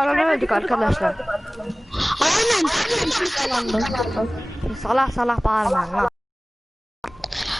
arada öldük arkadaşlar. Aynen. Çok yalandı. Salak salak bağırma lan.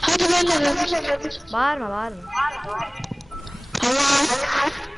Hadi beyler. Bağırma bağırma. Tamam.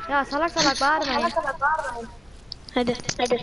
Ya salak salak bağırmayın. Hadi. Hadi.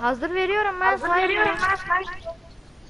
Hazır veriyorum ben saymıyorum.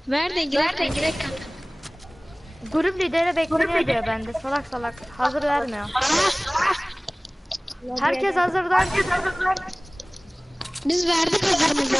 Ver de girek de girek. Grup lideri bekleniyor diyor bende. Salak salak. Hazır vermiyor. Herkes hazırdan. Biz verdik hazırımızı.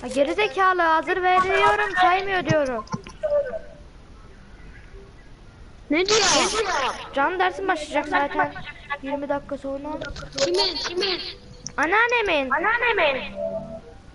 Ha, Gerizekalı hazır veriyorum saymıyor diyorum. Ne diyor? Can dersin başlayacak zaten. 20 dakika sonra. Kimin? Kimin? Anneannemin. Anneannemin.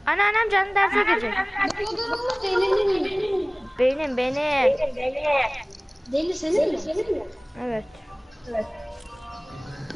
Anneannem canlı derse girecek. Delinin mi? Benim benim. Deli senin mi? Senin mi? Evet.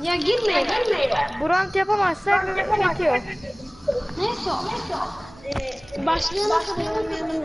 Ya girme, girme. Bu rant yapamazsak bitiyor. Neyse o. Ee, başlayalım kadar olmayalım.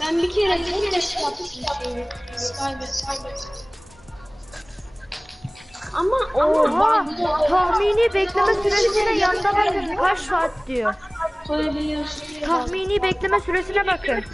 Ben bir kere tek taş yaptım şeyi. Skybet. Ama Oha! Tahmini bekleme süresine yanda bakın. Kaç saat diyor. Tahmini bekleme süresine bakın.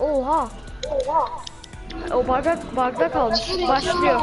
Oha. O bardak bardak kalmış. Başlıyor.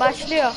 Başlıyor.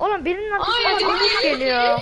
Oğlum birinin atışına komik geliyor.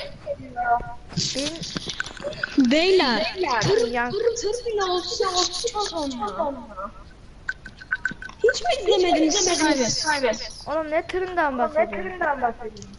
Birinin Beyler. Tır, yan... tır, tır bile olsa olmaz onunla. Hiç mi izlemediniz Skybet? Oğlum ne tırından bahsediyorsun?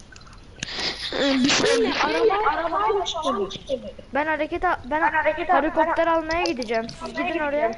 Ee, bir şeyle araba araba çıktı. Ben hareket ben helikopter almaya gideceğim. Siz gidin oraya.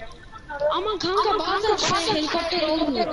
Ama kanka bazen şey helikopter olmuyor.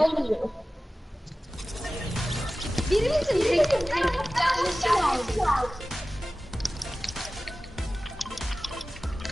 Birimizin helikopterlesi lazım.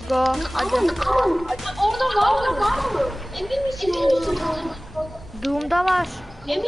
Go. Hadi. Orada var mı? Var mı? Emin misin? Doom'da var. Emin?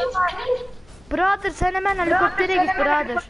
Brother sen hemen helikoptere git brother.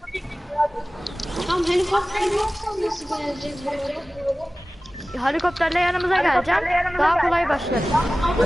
Tamam helikopter yoksa nasıl geleceğiz buraya? Helikopterle yanımıza geleceksin. Daha kolay başlarız. Ama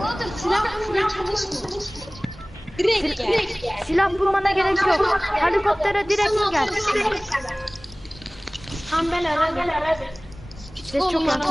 Bahadır silah bulmaya çalışma. Direkt gel. Silah bulmana gerek yok. Helikoptere direkt gel. Tam ben aradım. Ses çok yankı.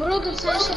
Brother sen şey...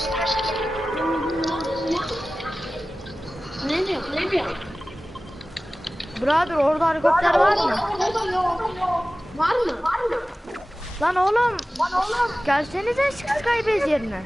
Ne diyor? Ne diyor? Brother orada helikopter var mı? Var mı? Var mı? Lan oğlum. Gelsenize Skybase yerine.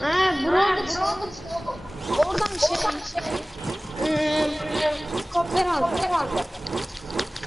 He brother. Oradan şey... Eee... Kopter aldı.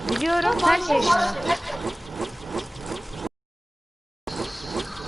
Biliyorum sen şey işte.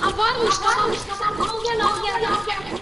Aa varmış varmış al gel al gel al gel.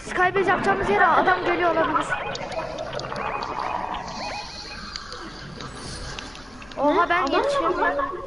Skybase yapacağımız yere adam geliyor olabilir. Oha ben yetişemiyorum.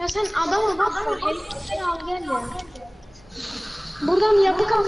Ya sen adama bak helikopter al gel ya. Buradan yapı çıkar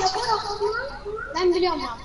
Ben biliyorum abi.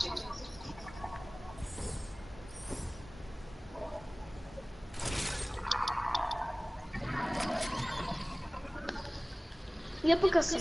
Yapı kası.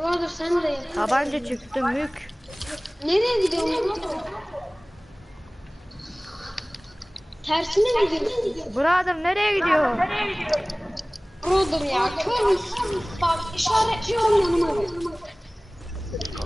Brother sen de yap. Tabanca çıktı mük. Nereye gidiyorsun? Tersine mi gidiyorsun? Brother nereye gidiyor? Brother ya kör müsün? Bak işaretliyorum yanıma.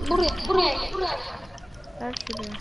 Buraya, buraya, gel. Ver şuraya.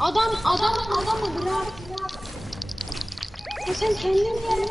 Adam, adam, adamı bırak. Ya sen kendin gel.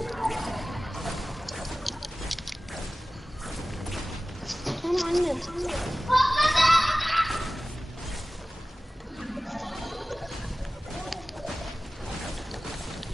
Sana anne.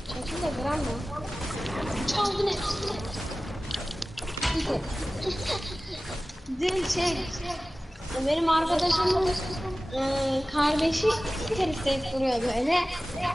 Çekil de gram mı? Çaldın hepsini. Dün şey, benim arkadaşımın e, kardeşi sticker isteyip duruyor böyle.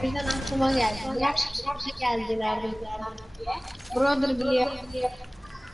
Birden aklıma geldi. Gerçekten geldiler diye. Brother biliyor.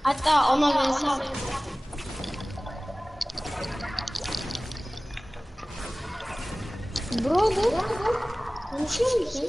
Hatta ona ben sağ Brother. Konuşuyor musun?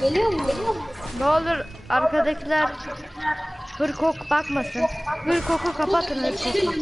Geliyor mu? Geliyor mu? Ne olur arkadakiler hırkok bakmasın. Hırkoku kapatın hırkoku.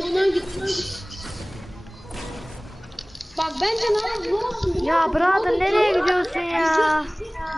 Bak bence ne olsun? Ya brother nereye gidiyorsun ya?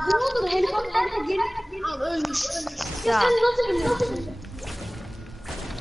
Brother helikopterle gelip Al ölmüş. Ya, sen nasıl biliyorsun?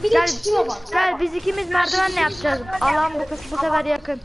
Bir de çıkıyor bak. gel biz ikimiz merdivenle yapacağız. Alan bu, bu sefer yakın.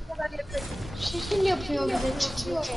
Şekil yapıyor bir de çıkıyor ya.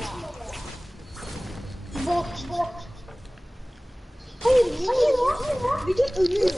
Bot bot. Hayır ya. Bir de ölüyor.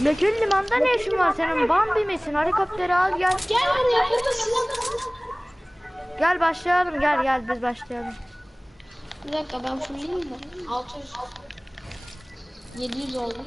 Mekül limanda ne işin var senin? Bambi misin? Helikopteri al gel. Gel burada silah. Gel başlayalım gel gel biz başlayalım. Bir dakika ben fullleyeyim mi? 600. 700 oldu.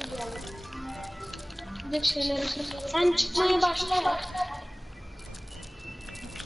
Sen çıkmaya başla.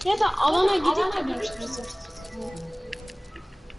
Ya da alana gidip de görüşürüz.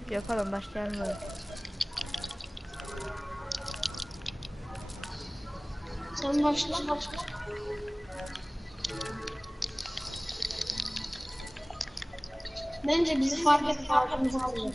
Yapalım başlayalım böyle. Sen başla. başla. Bence bizi fark et farkımızı alıyor.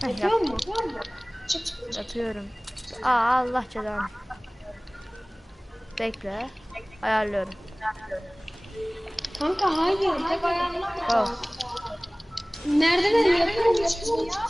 Heh, Yapıyor yap, mu? Çık çık. yapıyorum. Aa Allah cezanı. Bekle. Ayarlıyorum. Kanka hayır tek ayarlama. Oh. Nereden yapıyormuş bu ya?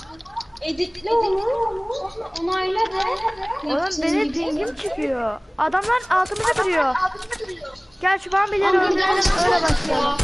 Editle onu, sonra onayla da. Oğlum benim pingim çıkıyor. Adamlar altımıza kırıyor. Gel şu bambileri öldürelim öyle başlayalım.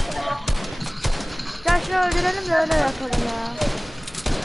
Gel şunu öldürelim de öyle yapalım ya.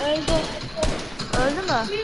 Öldü. Öldü mü?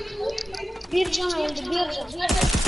Bir can öldü, bir can.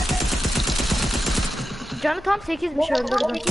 Canı tam 8'miş öldürdüm.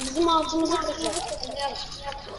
Bizim altımızı kırdı.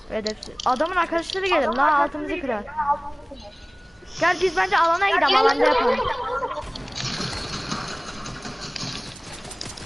Hedefsiz. Adamın arkadaşları gelir. La altımızı kırar. Gel biz bence alana gidelim. Alanda yapalım.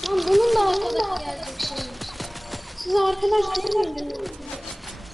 Lan bunun da arkadaşı gelecek şimdi. Siz arkadaş değil miydiniz?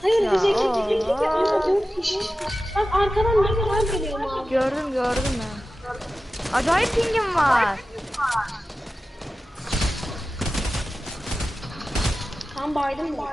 Hayır Ya, biz ekip ekip. Bak arkadan ne kadar geliyor. Gördüm gördüm ben. Acayip pingim var. Tam baydım mı?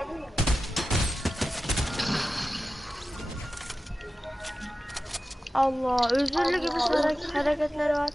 Allah özürlü gibi hare- hareketleri var.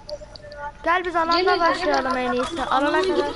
Gel biz alanda başlayalım en iyisi. Alana kadar.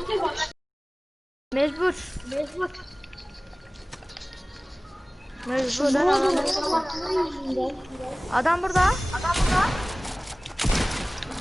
Mecbur. Mecbur. Mecbur. Bu alana- adamın salaklığı yüzünden. Adam burada.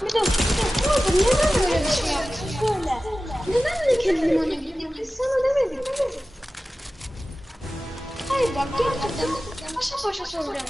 Bir de bir de oğlum neden böyle bir şey yaptın söyle. Neden limana gittin? Biz sana demedik. Hayır bak gerçekten paşa paşa soracağım.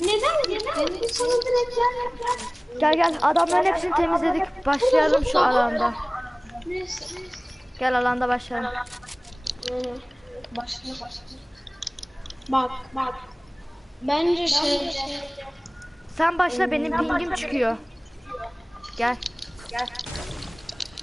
Neden gittin? Biz sana direkt gel. Gel gel adamların hepsini temizledik. Başlayalım şu alanda. Neyse. Gel alanda başlayalım. Başla başla. Bak bak. Bence şey Sen başla benim pingim çıkıyor. Gel. Gel.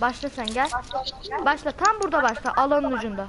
Başla sen gel. Başla tam burada başla alanın ucunda.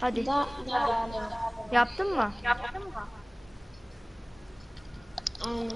Hadi. da da Yaptın mı? Aynen.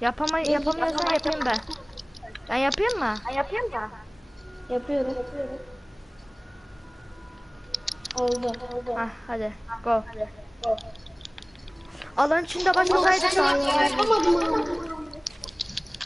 Yapama yapamıyorsan yapayım ben. Ben yapayım mı? Ben yapayım mı? Yapıyorum. Oldu. Oldu. Ah hadi go. Alan içinde daha iyi olurdu. Yapamadım ama.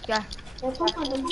Gel. Yapamadım.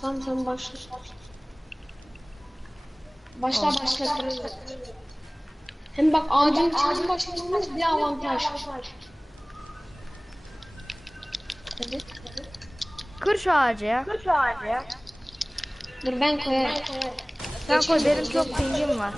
Tamam sen başla. Başla başla. Hem bak acil acil başlamamız bir avantaj. Hadi. Kır şu ağacı ya. Kır şu ağacı ya. Dur ben koyarım. Sen koy benim çok pingim var.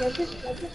Yapış yapış.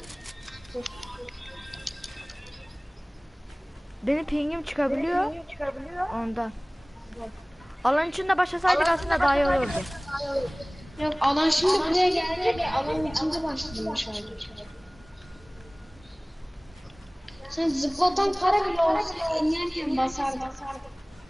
Benim pingim çıkabiliyor. Ondan. Alan içinde başlasaydık aslında daha iyi olurdu. Yok alan şimdi buraya gelecek ya alanın içinde başlamış oldu. Sen zıplatan kara bile olsa inerken basardın.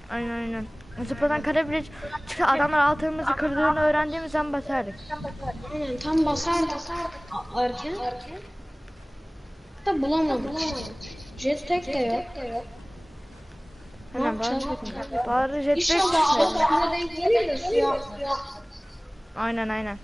Aynen aynen. Zıpladan kare bile çıktı. Adamlar altımızı kırdığını öğrendiğimiz zaman basardık. Aynen tam basardı atlarken. Da bulamadım. Jetpack de yok. Hemen bari, bari jetpack de suya. Aynen aynen.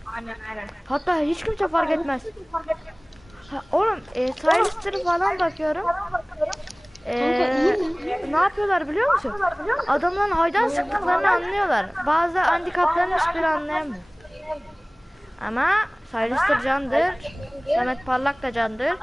Hatta hiç kimse fark etmez. Ha, oğlum e, Silencer falan bakıyorum. E, ne yapıyorlar biliyor musun? Adamların haydan sıktıklarını anlıyorlar. Bazı handikaplarını hiçbiri anlayamıyor. Ama Silencer candır. Samet Parlak da candır.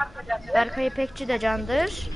Berkay İpekçi de candır.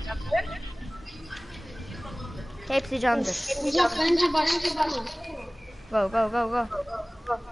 Hepsi candır. Uzak bence alan. Go go go go.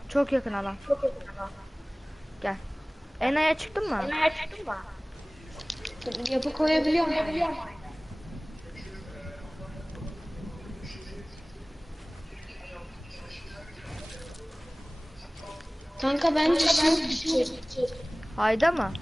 Çok yakın alan. Gel. Ena'ya çıktın mı? Yapı koyabiliyor muyum? Kanka bence şimdi düşecek. Hayda mı?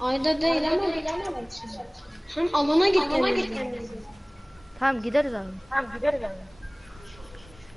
Ayda değil ama hem alana gitmemiz lazım. Tamam gideriz abi.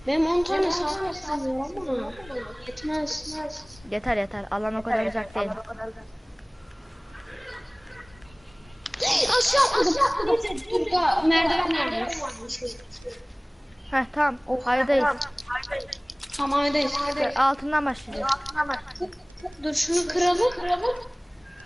Benim 10 tane sağlam sanıyorum ama yetmez. Yeter yeter. Alan o kadar uzak değil. Aşağı atladım. Burada merdiven nerede? Heh tamam. Haydayız. Tam aydayız. Altından başlayacağız. Dur şunu kıralım. Kıralım.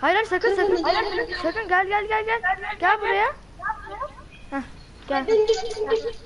Hayır hayır sakın sakın. Sakın gel gel gel gel. Gel buraya. Heh gel. Bin düş, bin düş.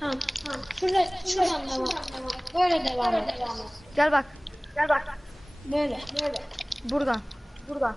Tamam, tamam. Şurada, şuradan devam. Böyle devam et. Gel bak. Böyle. Böyle. Buradan. Böyle. Ha.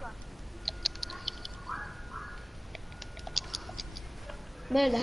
Böyle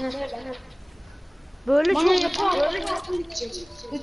Bana çok yapar.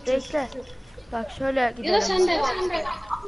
bekle. Bak şöyle Ya da gidelim. sen de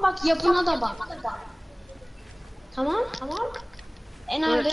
bak yapına da bak. Tamam. Tamam. En yani.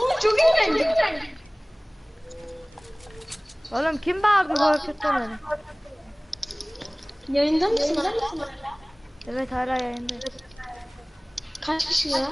Oğlum çok eğlenceli. Oğlum kim bağırdı korkuttu beni? Yayında mısın hala? Evet hala yayındayız. Kaç kişi ya?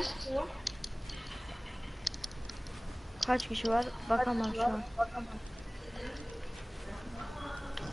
Kaç kişi var? Bakamam şu an.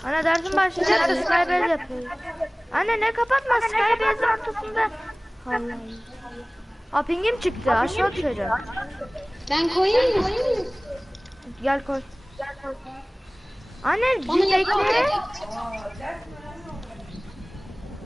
Anne dersin başlayacak da Skybase yapıyoruz. Anne ne kapatma Skybase'in ortasında. Allah. Aa pingim çıktı aşağı düşeceğim. Ben koyayım mı? Gel koy. Anne bir bekle.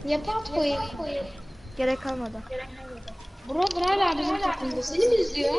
Yapar koyayım. Gerek kalmadı. Bro hala bizim takımda. Seni mi izliyor?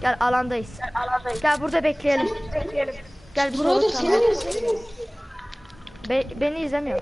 Gel alandayız. Gel burada bekleyelim. Gel bir Bro da soğuk seni sana. Be- beni izlemiyor.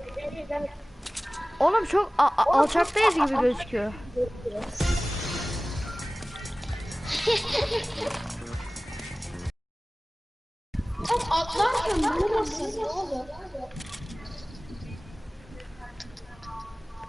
Oğlum çok a- a- alçaktayız gibi gözüküyor. Tam atlarken ne?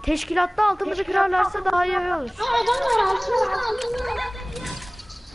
Teşkilatta altımızı kırarlarsa daha iyi olur. Ha adam var altında.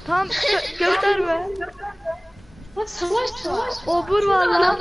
Tamam gö- gösterme. Bak savaş var. Obur var lan.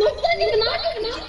Nokta gibi ne yapıyorsun lan?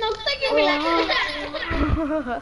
Nokta gibi lan.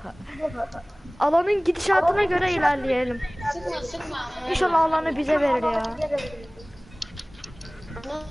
Alanın gidişatına göre ilerleyelim. sıkma sıkma. İnşallah alanı bize verir ya.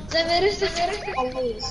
Bize verirse verirse almayız.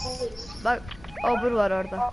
Bak obur var orada.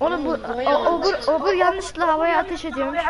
Oğlum bu o- obur obur yanlışlıkla havaya ateş ediyormuş.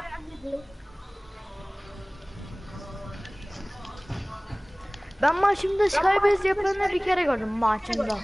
Ben maçımda Skybase yapanı bir kere gördüm maçımda.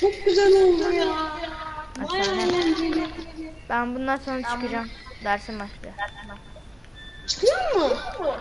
Çok güzel oldu ya. Eğlenceli. Ben bundan sonra çıkacağım. Dersim başlıyor. Çıkıyor mu?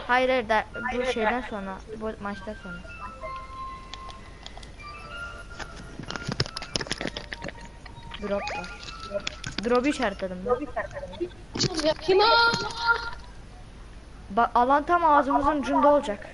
Hayır hayır der, bu şeyden sonra, bu maçtan sonra. Drop var. Drop'u işaretledim ben. Kim o? Bak alan tam ağzımızın ucunda olacak.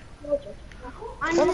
Anne.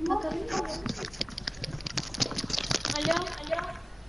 Bakalım. Alo.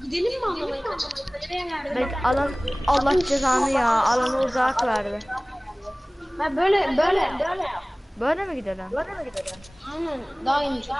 Gidelim mi anlamaya? Bek alan Allah cezanı ya. Alanı uzak verdi. Ha böyle böyle. Böyle. Böyle mi gidelim? Aynen. Daha ince.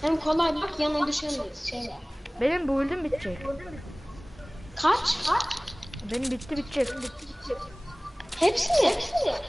Hem kolay bak yana düşemeyiz. Şey var. Benim build'im bitecek. Kaç? Benim bitti bitecek. Hepsi mi? Hepsi mi?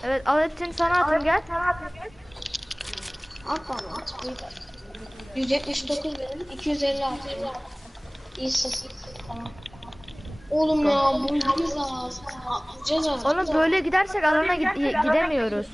Evet al hepsini sana atayım gel. At bana at. 179 benim. 256. İyisin. Tamam. Oğlum ya bulmamız lazım. Atlayacağız artık. Oğlum böyle gidersek alana gid- gidemiyoruz.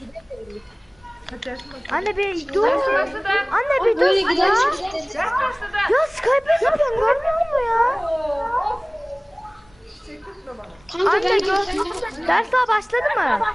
Anne bir dur. Anne bir dur ya. Ya Skype yapıyorum görmüyor musun ya? Kanka Anne gör. Ders daha başladı mı?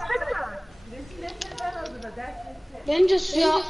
bence suya.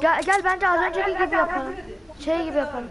Gel, gel bence az önceki gibi yapalım. Şey gibi yapalım.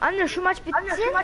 Anne şu maç bitsin.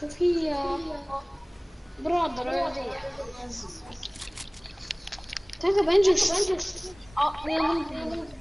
Çok iyi ya. Brother öyle ya. Kanka bence şu atlayalım.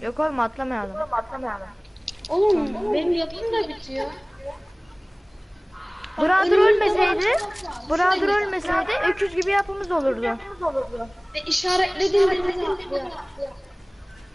Yok oğlum atlamayalım. Oğlum benim yapım da bitiyor. Brother ölmeseydi, Brother ölmeseydi 300 gibi yapımız olurdu. Ve işaretlediğim gibi atlayalım.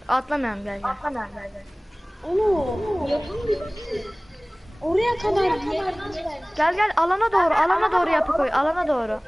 Atlamayalım gel gel. Oğlum yapım bitti. Oraya kadar. Gel gel alana doğru, alana doğru yapı koy, alana doğru.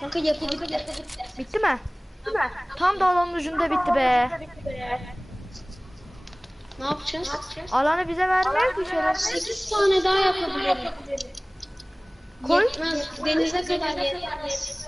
Kanka yapı bitti. Bitti mi? Tam da alanın ucunda bitti be. Ne yapacağız? Alanı bize vermiyor ki şöyle. 8 tane daha yapabilirim. Koy. Yetmez. Denize kadar yetmez.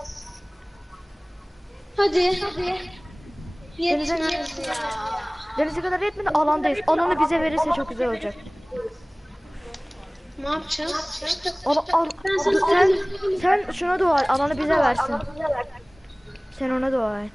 Hadi. Hadi. Denize Yetmez ya. Denize kadar yetmedi alandayız. Alanı bize verirse çok güzel olacak. Ne yapacağız? Al, al, sen, sen şuna et. Alanı bize versin. Sen ona dua et.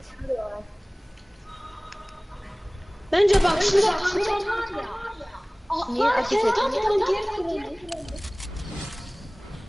bence bak şurada kanka var ya. Niye ateş Atlarken ettin? tam tam geri kırıldı.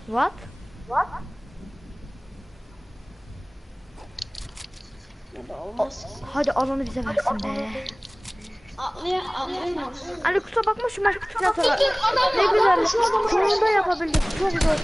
What? Olmaz. Hadi alanı bize versin be. Atlaya atlayamaz. Ali kusura bakma şu maç. Dur, adam Ne güzel. Sonunda yapabildik. Çok zor.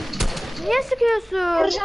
Niye sıkıyorsun?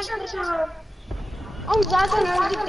Oğlum zaten öldük.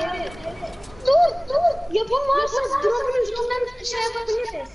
Dur dur. Yapım varsa drop'un üstünden şey yapabiliriz.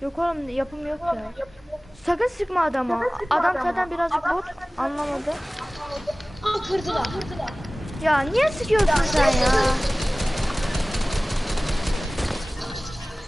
Yok oğlum yapım yok ya. Sakın sıkma adama. Adam zaten birazcık bot. Anlamadı. Aa kırdılar. Ya niye sıkıyorsun sen ya?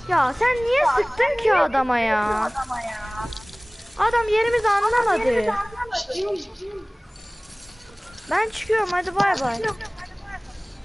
Ya sen niye sıktın ki adama ya? Adam yerimizi anlamadı. Ben çıkıyorum hadi bay bay.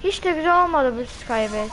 Hiç de güzel olmadı bu Skybase.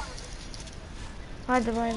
Hadi bay bay.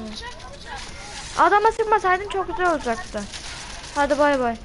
Adama sıkmasaydın çok güzel olacaktı. Hadi bay bay.